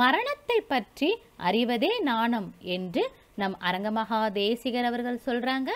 மரணத்தை பற்றி அறிவதே நாணம் என்று நம் அரங்கமகா தேசிகர் அவர்கள் சொல்றாங்க.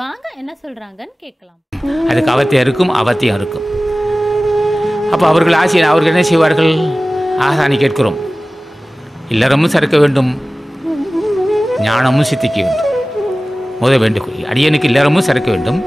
வாங்க என்ன சொல்றாங்கன்னு கேட்கலாம். அதுக்கு அவத்தியம் இருக்கும் அவத்தியம் இருக்கும். அப்போ அவர்கள் ஆசை அவர்கள் என்ன செய்வார்கள்? ஆசானி கேட்கிறோம். இல்லறமும் சறுக்க வேண்டும் ஞானமும் சித்திக்க வேண்டும். முத வேண்டுகோள் அடியனுக்கு இல்லறமும் சறுக்க வேண்டும்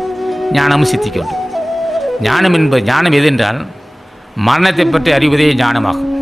ஞானமும் சித்திக்க வேண்டும். ஞானம் என்பது ஞானம் எது என்றால் மரணத்தை பற்றி அறிவதே ஞானமாகும்.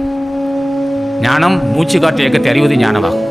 ஞானம் மூச்சு காற்று இயக்கத்தை அறிவது ஞானமாகும்.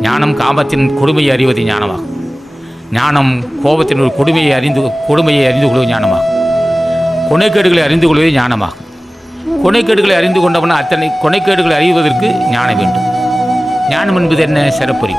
ஞானம் காமத்தின் கொடுமையை அறிவது ஞானமாகும். ஞானம் கோபத்தின் ஒரு கொடுமையை அறிந்து கொடுமையை அறிந்து கொள்வது ஞானமாகும். கொனைக்கேடுகளை அறிந்து கொள்வது ஞானமாகும். கொனைக்கேடுகளை அறிந்து கொண்டவன் அத்தனை கொனைக்கேடுகளை அறிவதற்கு ஞானம் வேண்டும். ஞானம் என்பது என்ன? சிறப்பறிவு.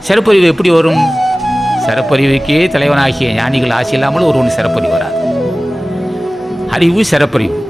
சிறப்பறிவு எப்படி வரும்? சிறப்பறிவுக்கே தலைவனாகிய ஞானிகள் ஆசை இல்லாமல் ஒருவன் சிறப்பறிவு வராது. அறிவு சிறப்பறிவு.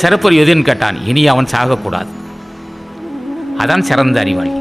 சிறப்பு எதுன்னு கேட்டான். இனி அவன் சாகக்கூடாது. அதான் சிறந்த அறிவாளி.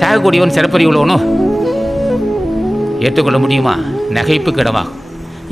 சாகக்கூடியவன் சிறப்பறிவு உள்ளவனோ? ஏற்றுக்கொள்ள முடியுமா? நகைப்பு கிடமாகும்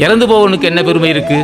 இறந்து போவனுக்கு என்ன பெருமை இருக்கு?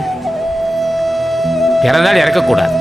பிறந்தால் இறக்கக்கூடாது.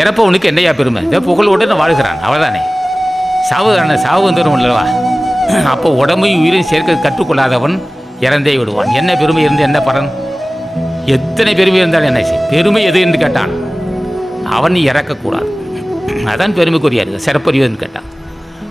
இறப்பவனுக்கு என்னையா பெருமை? இதோ புகழோடு வாழ்கிறான். அவ்வளோதானே சாவு தானே? சாவு வந்துடும் இல்லவா? அப்போ உடம்பையும் உயிரையும் சேர்க்க கற்றுக்கொள்ளாதவன் இறந்தே விடுவான். என்ன பெருமை இருந்து என்ன பலன்? எத்தனை பெருமை இருந்தாலும் என்ன செய் பெருமை எது என்று கேட்டான் அவன் இறக்கக்கூடாது. அதான் பெருமைக்குரியாரு சிறப்பறிவுன்னு கேட்டான்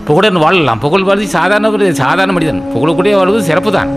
புகழன் வாழலாம். புகழ் வாழ்ந்து சாதாரண சாதாரண மனிதன். புகழக்கூடிய வாழ்வது சிறப்பு தான்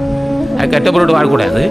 அது கெட்டபொருளோடு வாழக்கூடாது.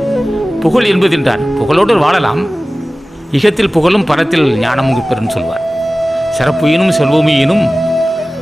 புகழ் என்பது என்றார் புகழோடு வாழலாம். இகத்தில் புகழும் பரத்தில் ஞானமும் பெறும் சொல்வார். சிறப்புயினும் செல்வமியினும்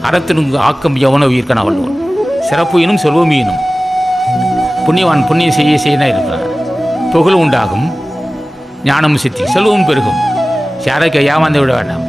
அறத்தினும் ஆக்கம் எவனோ உயிர்க்கன வள்ளுவன் சிறப்புயினும் செல்வமியினும் புண்ணியவான் புண்ணியம் செய்ய செய்ய இருக்கிறான் புகழ் உண்டாகும். ஞானமும் சித்தி செல்வமும் பெருகும். யாருக்கு ஏமாந்து விட வேண்டாம்.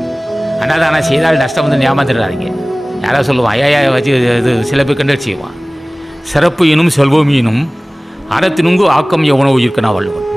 அன்னதானா செய்தால் நஷ்டம் வந்து ஏமாந்துடாதீங்க யாராவது சொல்லுவான் ஐயா வச்சு இது சில பேர் கண்டல் செய்வான் சிறப்பு இனும் செல்வம் இனும் அறத்தினுங்கு ஆக்கம் எவனோ உயிர்க்கனா வள்ளுவன்.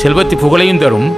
செல்வத்தை புகழையும் தரும்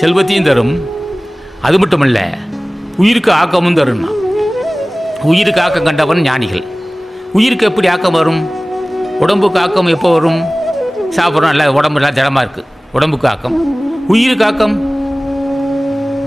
செல்வத்தையும் தரும். அது மட்டுமல்ல உயிருக்கு ஆக்கமும் தரும்னா. உயிருக்கு ஆக்கம் கண்டவன் ஞானிகள். உயிருக்கு எப்படி ஆக்கம் வரும்? உடம்புக்கு ஆக்கம் எப்போ வரும்? சாப்பிட்றோம் நல்லா உடம்பு நல்லா திடமாக இருக்குது உடம்புக்கு ஆக்கம். உயிருக்கு ஆக்கம்.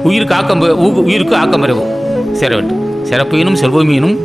உயிருக்கு ஆக்கம் உயிருக்கு ஆக்கம் பெறவும் சேர வேண்டும் சிறப்பையினும் செல்வமீனும்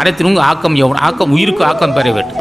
அறத்தினும் ஆக்கம் எவன் ஆக்கம் உயிருக்கு ஆக்கம் பெற வேண்டும்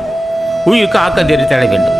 உயிருக்கு ஆக்கம் தேடி தேட வேண்டும்.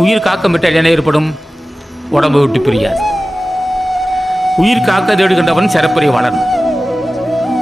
உயிருக்கு ஆக்கம் விட்டால் என்ன ஏற்படும்? உடம்பை விட்டு பிரியாது. உயிருக்கு ஆக்கம் தேடுகின்றவன் சிறப்பறிய வளரணும்.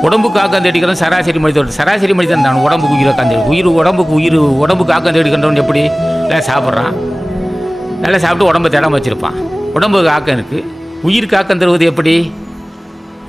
உடம்புக்கு ஆக்கம் தேடிக்கிறவன் சராசரி மனிதன். சராசரி மனிதன் தான். உடம்புக்கு உயிர் தேடி உயிர் உடம்புக்கு உயிர் உடம்புக்கு ஆக்கம் தேடுகின்றவன் எப்படி? இல்லை சாப்பிட்றான். நல்லா சாப்பிட்டு உடம்பு திடம் வச்சுருப்பான். உடம்பு ஆக்கம் இருக்குது உயிர் காக்கம் தருவது எப்படி?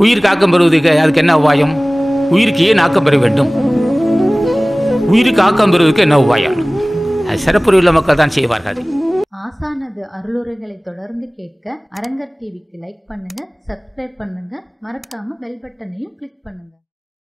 உயிர் காக்கம் பெறுவதுக்கு அதுக்கு என்ன உபாயம்? உயிருக்கு ஏன் ஆக்கம் பெற வேண்டும்? உயிருக்கு ஆக்கம் பெறுவதற்கு என்ன உபாயம்? அது சிறப்புரியுள்ள மக்கள் தான் செய்வார்கள் ஆசானது அருளுரைகளை தொடர்ந்து கேட்க அரங்கர் டிவிக்கு லைக் பண்ணுங்க சப்ஸ்கிரைப் பண்ணுங்க. மறக்காம பெல் பட்டனையும் கிளிக் பண்ணுங்க.